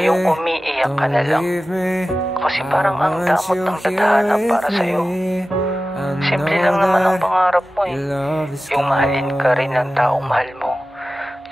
Yung umiiyak ka na lang. Kasi parang ang damot ng tadhana para sa'yo. Simple lang naman ang pangarap mo eh. Yung mahalin ka rin ng taong mahal mo.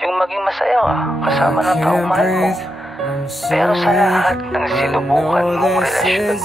Yung maging masaya ka kasama ng taong mahal mo. Pero sa lahat ng sinubukan mong relasyon,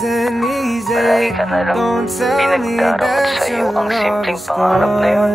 malagi ka na lang pinagdaramot sa'yo ang simpleng pangarap na yun.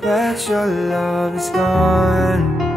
That your love is gone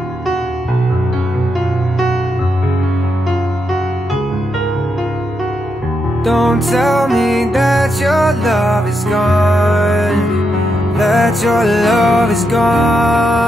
Don't tell me that your love is gone That your love is gone